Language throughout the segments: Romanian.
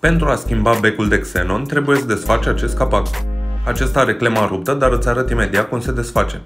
Pentru a schimba becul de xenon, trebuie să desfaci acest capac. Acesta are clema ruptă, dar îți arăt imediat cum se desface.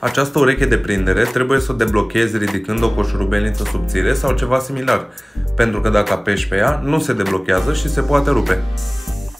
Această ureche de prindere trebuie să o deblochezi ridicând-o cu o șurubelniță subțire sau ceva similar, pentru că dacă apeși pe ea, nu se deblochează și se poate rupe.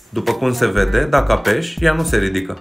După cum se vede, dacă apeși, ea nu se ridică.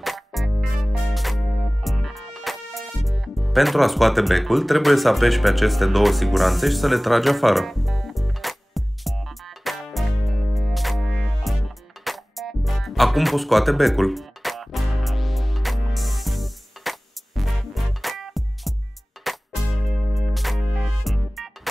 Pentru a scoate becul, trebuie să apeși pe aceste două siguranțe și să le tragi afară. Acum poți scoate becul.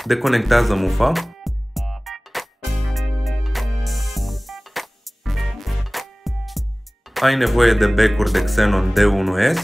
Deconectează mufa. Ai nevoie de becuri de Xenon D1S.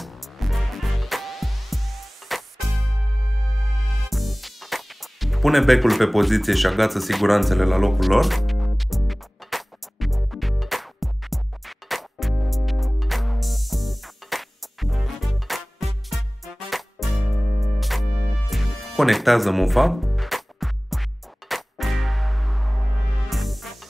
Pune becul pe poziție și agață siguranțele la locul lor. Conectează mufa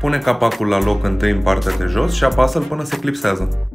Pune capacul la loc întâi în partea de jos și apasă-l până se clipsează.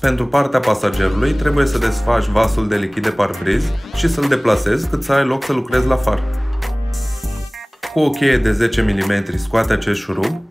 Pentru partea pasagerului trebuie să desfaci vasul de lichid de parbriz și să-l deplasezi cât să ai loc să lucrezi la far. Cu o cheie de 10 mm scoate acest șurub,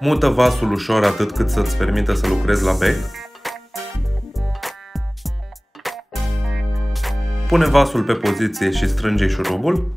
mută vasul ușor atât cât să-ți permită să lucrezi la bec Pune vasul pe poziție și strânge șurubul.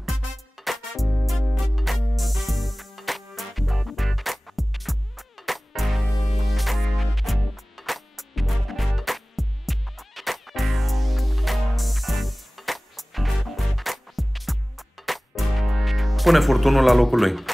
Pune furtunul la locul lui.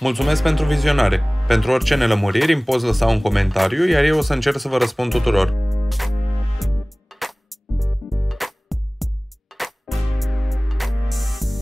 Mulțumesc pentru vizionare. Pentru orice nelămuriri îmi poți lăsa un comentariu, iar eu o să încerc să vă răspund tuturor.